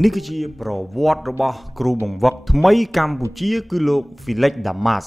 នេះគឺជាប្រវត្តិរបស់គ្រូបង្វឹកថ្មីកម្ពុជាគឺលោក Felix Damas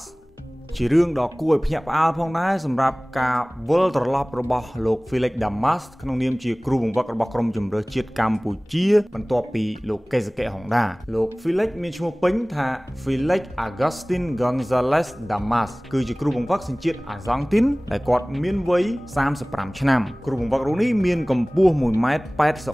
ជារឿងដ៏គួរឲ្យភ្ញាក់ផ្អើលផងដែរសម្រាប់ការវិលត្រឡប់របស់លោក Felix Damas ក្នុងនាមជាគ្រូបង្វឹករបស់ក្រុមជម្រើសជាតិកម្ពុជាបន្ទាប់ពីលោក Keisuke Honda លោក Felix មានឈ្មោះពេញថា Felix Agustin Gonzalez Damas គឺជាគ្រូបង្វឹកសញ្ជាតិអាសង់ទីនដែលគាត់មានវ័យ35ឆ្នាំគ្រូបង្វឹករូបនេះមានកម្ពស់1ម៉ែត្រ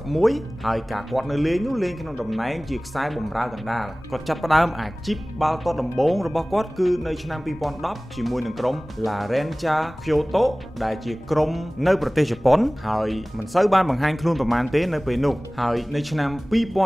81ហើយការគាត់នៅលេងនោះលេងក្នុងតំណែងជាខ្សែបម្រើកណ្ដាលគាត់ចាប់ផ្ដើមអាជីពបាល់ទាត់ដំបូងរបស់គាត់គឺនៅឆ្នាំ2010 2010ជាមួយនឹងក្រុម La Rencha Kyoto ដែលជាក្រុមនៅប្រទេសជប៉ុន ហើយមិនសូវបានបង្ហាញខ្លួនប្រមាណទេនៅពេលនោះហើយនៅឆ្នាំ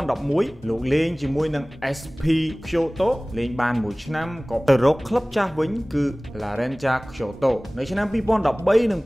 2011លោកលេងជាមួយនឹង SP Kyoto លេងបានមួយឆ្នាំក៏ទៅរកក្លឹបចាស់វិញគឺ La Rencha Kyoto នៅឆ្នាំ2013និង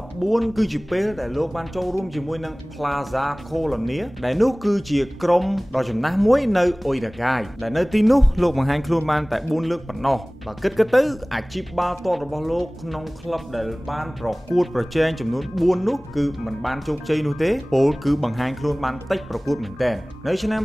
2014គឺជាពេលដែលលោកបានចូលរួមជាមួយនឹង Plaza Colonia ដែលនោះគឺជាក្រុមដ៏ចំណាស់មួយនៅ Oitagai ដែលនៅទីនោះលោកបង្ហាញខ្លួនបានតែ4លើកប៉ុណ្ណោះបើគិតទៅអាជីពបាល់ទាត់របស់លោកក្នុងក្លឹបដែលបានប្រកួតប្រជែងចំនួន4នោះគឺมันបានជោគជ័យនោះទេពលគឺបង្ហាញខ្លួនបានតិចប្រកួតមែនទែននៅឆ្នាំ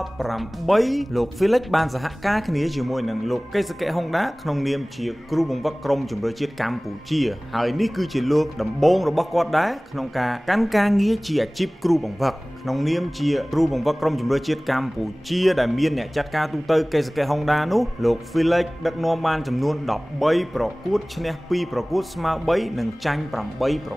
2018លោក Felix បានសហការគ្នាជាមួយនឹងលោក Keisuke Honda ក្នុងនាមជាគ្រូបង្វឹកក្រុមជម្រើសជាតិកម្ពុជាហើយនេះគឺជាលើកដំបូងរបស់គាត់ដែរក្នុងការកាន់ការងារជាអាជីពគ្រូបង្វឹកក្នុងនាមជាគ្រូបង្វឹកក្រុមជម្រើសជាតិកម្ពុជាដែលមានអ្នកចាត់ការទូទៅ Keisuke Honda នោះលោក Felix ដឹកនាំបានចំនួន13ប្រកួតឈ្នះ2ប្រកួតស្មើ3និងចាញ់8ប្រ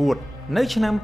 កួត នៅឆ្នាំ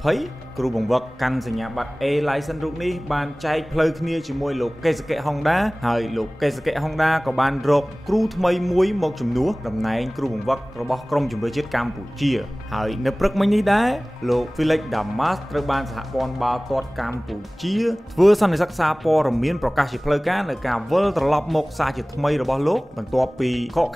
2020គ្រូបង្វឹកកាន់សញ្ញាបត្រ A license រូបនេះបានចែកផ្លូវគ្នាជាមួយលោក Keisuke Honda ហើយលោក Keisuke Honda ក៏បានរកគ្រូថ្មីមួយមកជំនួសតំណែងគ្រូបង្វឹករបស់ក្រុមជម្រើសជាតិកម្ពុជា ហើយនៅព្រឹកមិញនេះដែរលោក Felix Damas ត្រូវបានសហព័ន្ធបាល់ទាត់កម្ពុជាធ្វើសន្និសីទសារព័ត៌មានប្រកាសជាផ្លូវការនៅការវិលត្រឡប់មកសារជាថ្មីរបស់លោកបន្ទាប់ពីខក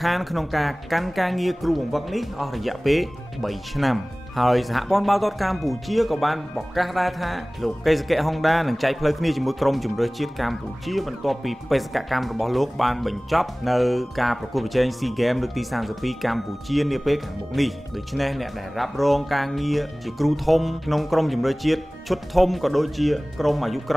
ខានក្នុងការកាន់ការងារគ្រូបង្វឹកនេះអស់រយៈពេល3ឆ្នាំហើយសហព័ន្ធបាល់ទាត់កម្ពុជាក៏បានប្រកាសដែរថាលោកកេសកៈហុងដានឹងចែកផ្លូវគ្នាជាមួយក្រុមជម្រើសជាតិកម្ពុជាបន្ទាប់ពីបេសកកម្មរបស់លោកបានបញ្ចប់នៅការប្រកួតប្រជែង SEA Games លើកទី32កម្ពុជានាពេលខាងមុខនេះដូច្នេះអ្នកដែលរ៉ាប់រងការងារជាគ្រូធំក្នុងក្រុមជម្រើសជាតិឈុតធំក៏ដូចជាក្រុមអាយុក្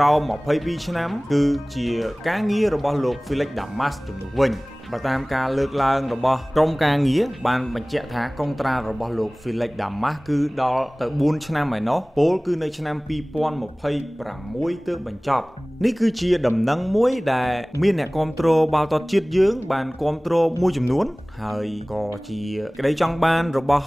រោម22ឆ្នាំ គឺជាការងាររបស់លោក Felix Damas ជំនួសវិញ បើតាមការលើកឡើងរបស់ក្រុមការងារបានបញ្ជាក់ថាកុងត្រារបស់លោក Felix Damas គឺដល់ទៅ4ឆ្នាំឯណោះពលគឺនៅឆ្នាំ2026ទើបបញ្ចប់នេះគឺជាដំណឹងមួយដែលមានអ្នកគ្រប់គ្រងបាល់ទាត់ជាតិយើងបានគ្រប់គ្រងមួយចំនួន ហើយក៏ជាក្តីចង់បានរបស់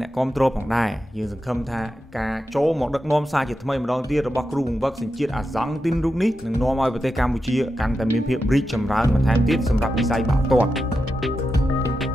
អ្នកគ្រប់គ្រងផងដែរយើងសង្ឃឹមថាការចូលមកដឹកនាំសារជាថ្មីម្ដងទៀតរបស់គ្រូបង្វឹកសញ្ជាតិអាសង់ទីនរូបនេះនឹងនាំឲ្យប្រទេសកម្ពុជាកាន់តែមានភាពរីកចម្រើនបន្ថែមទៀតសម្រាប់វិស័យបាល់ទាត់